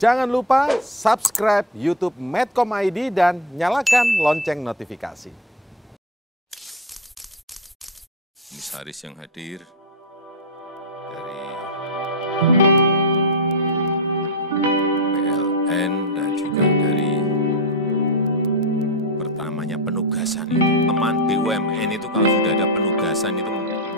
Jangan lupa subscribe YouTube Medcom ID dan nyalakan lonceng notifikasi. Komisaris yang hadir dari PLN dan juga dari pertamanya penugasan itu. Teman BUMN itu kalau sudah ada penugasan itu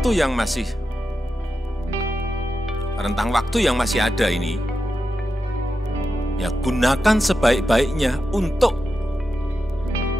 waktu yang masih rentang waktu yang masih ada ini ya gunakan sebaik-baiknya untuk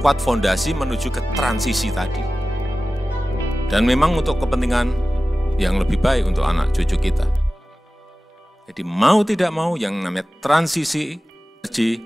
kuat fondasi menuju ke transisi tadi. Dan memang untuk kepentingan yang lebih baik untuk anak cucu kita. Jadi mau tidak mau yang namanya transisi energi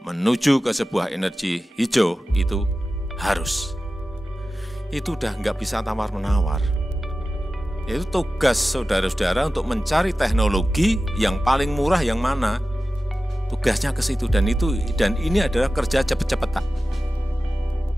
menuju ke sebuah energi hijau itu harus. Itu udah nggak bisa tawar-menawar. Itu tugas saudara-saudara untuk mencari teknologi yang paling murah yang mana. Tugasnya ke situ dan itu dan ini adalah kerja cepet-cepetan.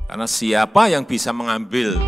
Karena siapa yang bisa mengambil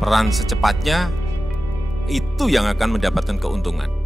peran secepatnya itu yang akan mendapatkan keuntungan.